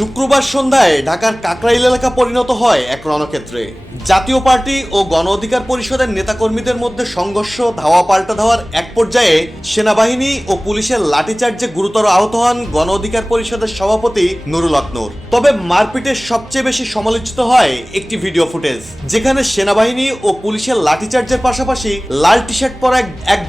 শুক্রবার সন্ধ্যায় ঢাকার কাকরাইল এলাকা পরিণত হয় এক রণক্ষেত্রে। জাতীয় পার্টি ও গণ অধিকার পরিষদের নেতাকর্মীদের মধ্যে সংঘর্ষ, ধাওয়া পাল্টা ধাওয়ার এক পর্যায়ে সেনাবাহিনী ও পুলিশের লাঠিচার্জে গুরুতর আহত হন গণ অধিকার পরিষদের সভাপতি নুরুল আকনুর। তবে মারপিটের সবচেয়ে বেশি সমালোচিত হয় একটি ভিডিও ফুটেজ, যেখানে সেনাবাহিনী ও পুলিশের লাঠিচার্জের পাশাপাশি লাল টি শার্ট পরা এক-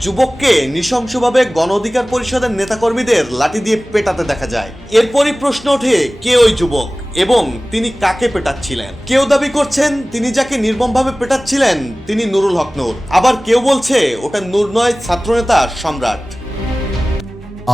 যুবককে নৃশংসভাবে গণ অধিকার পরিষদের নেতাকর্মীদের লাঠি দিয়ে পেটাতে দেখা যায়। এরপরই প্রশ্ন ওঠে, কে ওই যুবক এবং তিনি কাকে পেটাচ্ছিলেন? কেউ দাবি করছেন তিনি যাকে নির্মমভাবে পেটাচ্ছিলেন তিনি নুরুল হক নূর। আবার কেউ বলছে ওটা নূর নয় ছাত্রনেতা সম্রাট।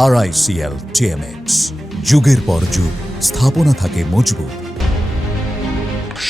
আরআইসিএল টিএমএক্স যুগের পর যুগ স্থাপনা থাকে মজবুত।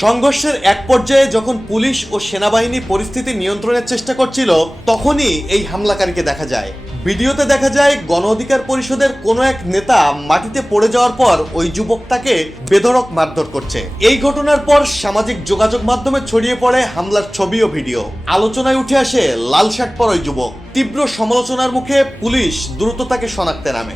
সংঘর্ষের এক পর্যায়ে যখন পুলিশ ও সেনাবাহিনী পরিস্থিতি নিয়ন্ত্রণের চেষ্টা করছিল তখনই এই হামলাকারীকে দেখা যায়। ভিডিওতে দেখা যায় গণ অধিকার পরিষদের কোনো এক নেতা মাটিতে পড়ে যাওয়ার পর ওই যুবক তাকে বেধড়ক মারধর করছে। এই ঘটনার পর সামাজিক যোগাযোগ মাধ্যমে ছড়িয়ে পড়ে হামলার ছবি ও ভিডিও। আলোচনায় উঠে আসে লাল শার্ট পরা ওই যুবক। তীব্র সমালোচনার মুখে পুলিশ দ্রুত তাকে শনাক্তে নামে।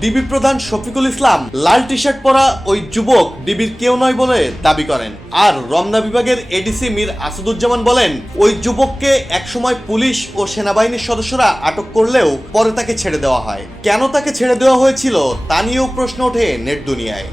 ডিবি প্রধান শফিকুল ইসলাম লাল টি শার্ট পরা ওই যুবক ডিবির কেউ নয় বলে দাবি করেন। আর রমনা বিভাগের এডিসি মীর আসাদুজ্জামান বলেন, ওই যুবককে একসময় পুলিশ ও সেনাবাহিনীর সদস্যরা আটক করলেও পরে তাকে ছেড়ে দেওয়া হয়। কেন তাকে ছেড়ে দেওয়া হয়েছিল তা নিয়েও প্রশ্ন ওঠে নেট দুনিয়ায়।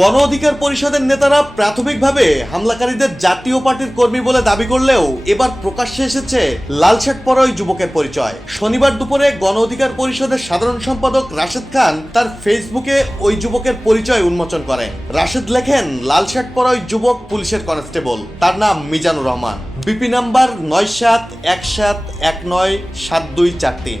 গণ অধিকার পরিষদের নেতারা প্রাথমিকভাবে হামলাকারীদের জাতীয় পার্টির কর্মী বলে দাবি করলেও এবার প্রকাশ্যে এসেছে লাল শার্ট ওই যুবকের পরিচয়। শনিবার দুপুরে গণ অধিকার পরিষদের সাধারণ সম্পাদক রাশেদ খান তার ফেসবুকে ওই যুবকের পরিচয় উন্মোচন করেন। রাশেদ লেখেন লাল পরা ওই যুবক পুলিশের কনস্টেবল। তার নাম মিজানুর রহমান। বিপি নাম্বার নয় সাত, এক সাত, এক নয়, সাত দুই চার তিন।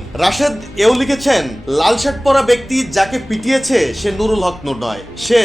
রাশেদ এও লিখেছেন লাল শার্ট পরা ব্যক্তি যাকে পিটিয়েছে সে নুরুল হক নূর নয়। সে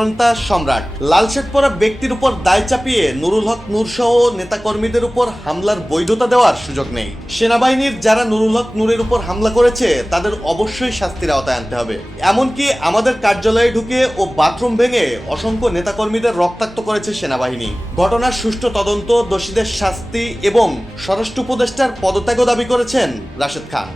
ছাত্রনেতা সম্রাট। লাল পরা ব্যক্তির উপর দায় চাপিয়ে নুরুল হক, নূর সহ নেতাকর্মীদের উপর হামলার বৈধতা দেওয়ার সুযোগ নেই। সেনাবাহিনীর যারা নুরুল হক, নূরের উপর হামলা করেছে, তাদের অবশ্যই শাস্তির আওতায় আনতে হবে। এমনকি আমাদের কার্যালয়ে ঢুকে ও বাথরুম ভেঙে অসংখ্য নেতাকর্মীদের রক্তাক্ত করেছে সেনাবাহিনী। ঘটনার সুষ্ঠু তদন্ত, দোষীদের শাস্তি এবং স্বরাষ্ট্র উপদেষ্টার পদত্যাগও দাবি করেছেন রাশেদ খান।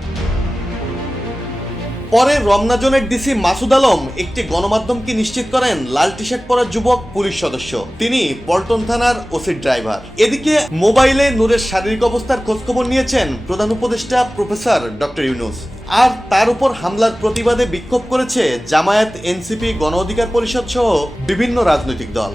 পরে রমনা জোনের ডিসি মাসুদ আলম একটি গণমাধ্যমকে নিশ্চিত করেন, লাল টি শার্ট পরা যুবক পুলিশ সদস্য। তিনি পল্টন থানার ওসি ড্রাইভার। এদিকে মোবাইলে নূরের শারীরিক অবস্থার খোঁজখবর নিয়েছেন প্রধান উপদেষ্টা প্রফেসর ডক্টর ইউনুস। আর তার উপর হামলার প্রতিবাদে বিক্ষোভ করেছে জামায়াত, এনসিপি, গণ অধিকার পরিষদ সহ বিভিন্ন রাজনৈতিক দল।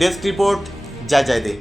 ডেস্ক রিপোর্ট, জয় জয় দে